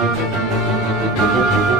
Música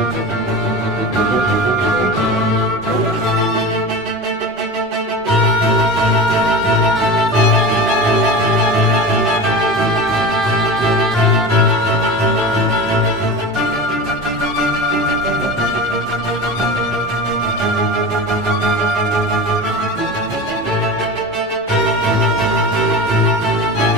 Música